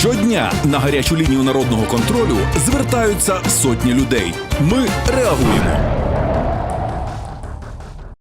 Щодня на гарячу лінію народного контролю звертаються сотні людей. Ми реагуємо.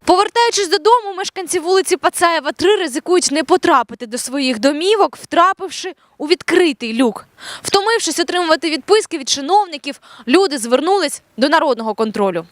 Повертаючись додому, мешканці вулиці Пацаєва 3 ризикують не потрапити до своїх домівок, втрапивши у відкритий люк. Втомившись отримувати відписки від чиновників, люди звернулись до народного контролю.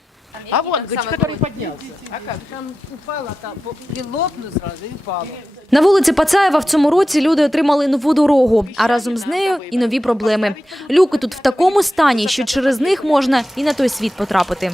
А вон, говорит, который поднялся. А как? Там упала, там і лопну зразу, і упала. На вулиці Пацаєва в цьому році люди отримали нову дорогу, а разом з нею і нові проблеми. Люки тут в такому стані, що через них можна і на той світ потрапити.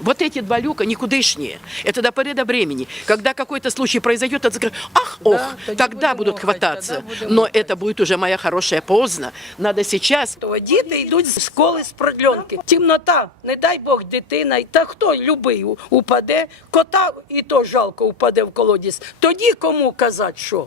Вот эти два люка никудышнее. Это до поры до времени. Когда какой-то случай произойдет, это закры- ах, ох, тогда тогда будем будут охать, хвататься. тогда будем Но это будет уже, моя хорошая, поздно. Надо сейчас То діти йдуть з школи з продльонки. Темнота, не дай Бог, дитина, і та хто любий у- упаде, кота і то жалко упаде в колодязь. Тоді кому казати що?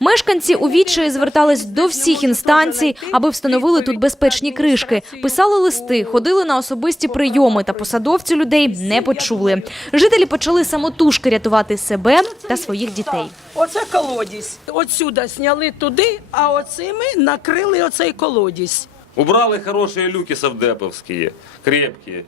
Мешканці у відчаї звертались до всіх інстанцій, аби встановили тут безпечні кришки. Писали листи, ходили на особисті прийоми, та посадовці людей не почули. Жителі почали самотужки рятувати себе та своїх дітей. Оце колодязь. Отсюда сняли туди, а оцими накрили оцей колодязь. Убрали хорошие люки совдеповские, крепкие.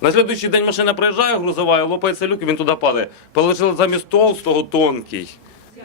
На следующий день машина проезжає грузова, лопається люк, і він туди падає. Положили замість толстого тонкий.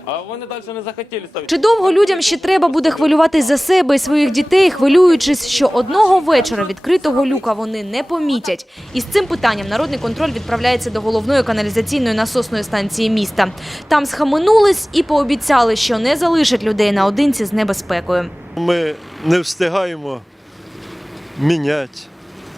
А вони далі не захотіли ставити. Чи довго людям ще треба буде хвилюватись за себе і своїх дітей, хвилюючись, що одного вечора відкритого люка вони не помітять? І з цим питанням народний контроль відправляється до головної каналізаційної насосної станції міста. Там схаменулись і пообіцяли, що не залишать людей наодинці з небезпекою. Ми не встигаємо міняти,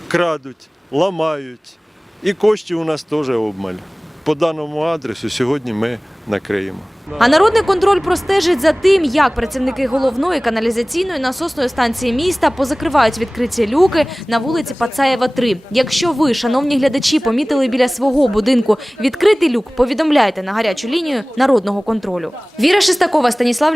крадуть, ламають. І коштів у нас теж обмаль. По даному адресу сьогодні ми накриємо. А народний контроль простежить за тим, як працівники головної каналізаційної насосної станції міста позакривають відкриті люки на вулиці Пацаєва 3. Якщо ви, шановні глядачі, помітили біля свого будинку відкритий люк, повідомляйте на гарячу лінію народного контролю. Віра Шестакова, Станіслав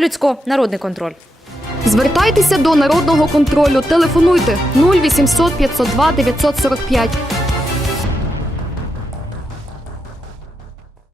Люцько, Народний контроль. Звертайтеся до народного контролю. Телефонуйте 0800 502 945.